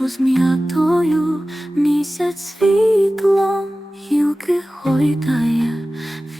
тишу з м'ятою, місяць світлом, гілки гойдає,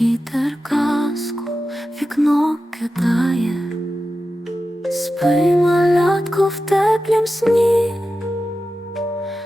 вітер казку, вікно кидає, спи, малятко, в теплім сні,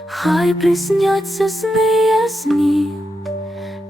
хай присняться сни ясні,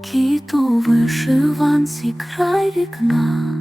кіт у вишиванці край вікна,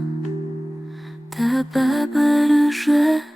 тебе береже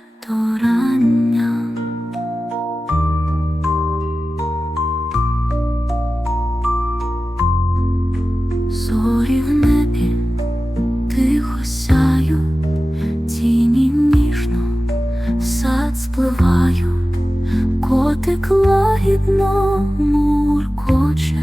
котик лагідно муркоче,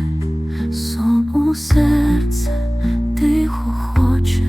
сон у серце тихо хоче,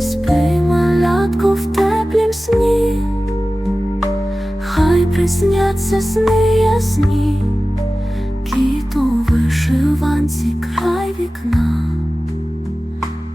спи, малятко, в теплім сні, хай присняться сни ясні. Кіт у вишиванці край вікна,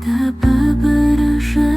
тебе береже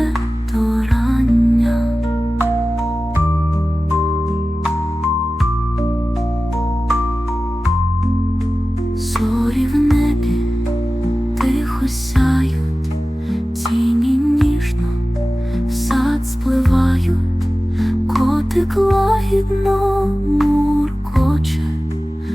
котик лагідно муркоче.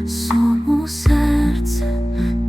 Сон у серце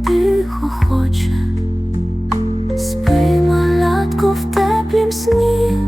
тихо хоче, спи, малятко, в теплім сні,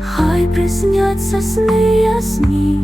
хай присняться сни ясні,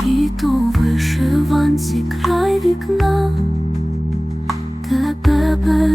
кіт у вишиванці край вікна, тебе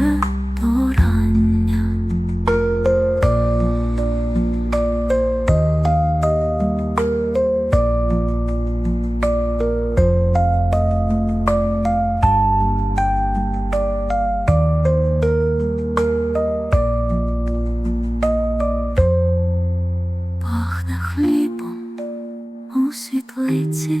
світлиці,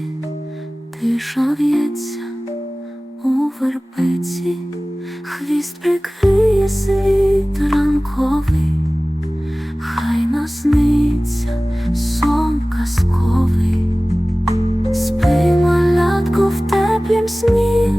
тиша в'ється у вербиці, хвіст прикриє світ ранковий, хай насниться сон казковий, спи, малятко, в теплім сні,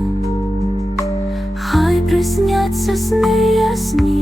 хай присняться сни ясні.